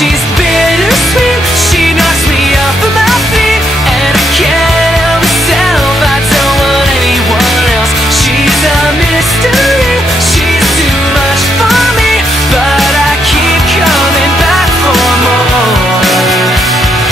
She's bittersweet. She knocks me off of my feet. And I can't help myself. I don't want anyone else. She's a mystery. She's too much for me. But I keep coming back for more.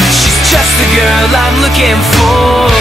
She's just the girl I'm looking for.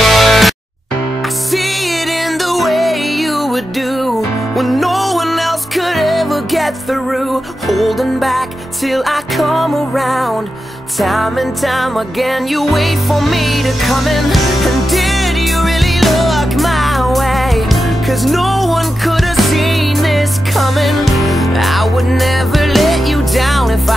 I see it in the way you would do When no one else could ever get through. Holding back till I come around Time and time again you wait for me to come in And did you really look my way? Cause no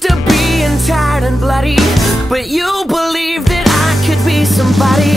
to being tired and bloody But you believe that I could be somebody.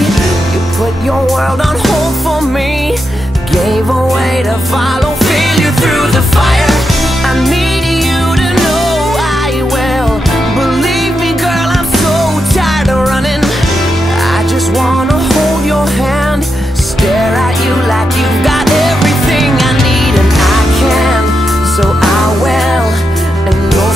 You put your world on hold for me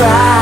try.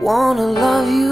Wanna love you